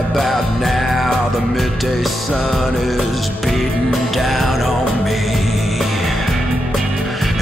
about now, the midday sun is beating down on me.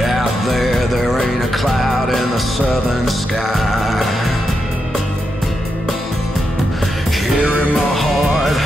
Out there, there ain't a cloud in the southern sky. Here in my heart,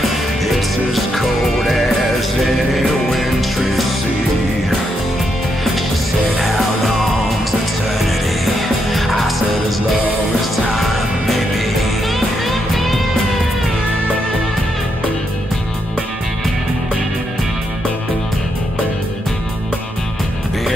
it's as cold as any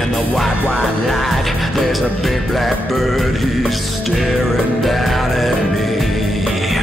In the white, white light, there's a big black bird. He's staring down at me.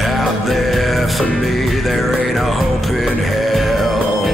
Out there for me, there ain't a hope in hell.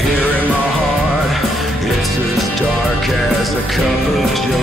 Here in my heart, it's as dark as a cup of Joe.